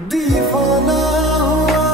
दीवाना हुआ,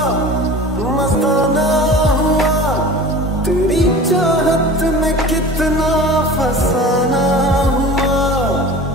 मस्ताना हुआ चाहत कितना फसाना हुआ।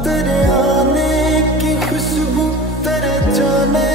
तेरे आने की खुशबू, तेरे जाने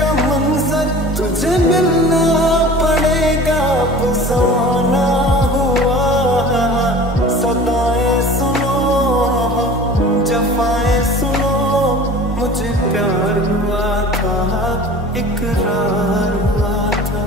का मंजर, तुझे मिलना पड़ेगा, फसाना हुआ। सदाएँ सुनो प्यार हुआ था, इकरार हुआ था।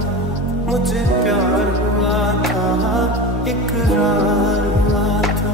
मुझे प्यार हुआ था, इकरार हुआ था।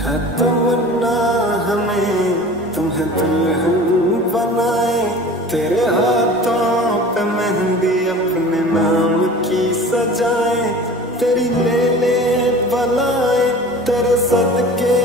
है तमन्ना हमें, तुम्हें दुल्हन बनाए। तेरे हाथों पे मेहंदी अपने नाम की सजाए। तेरी ले ले बलाए तेरे सदके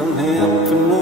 तुम्हें अपना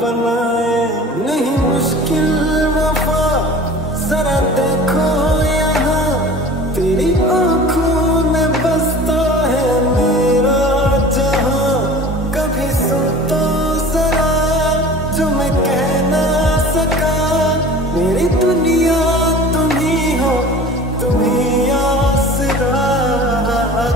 बनाए नहीं मुश्किल।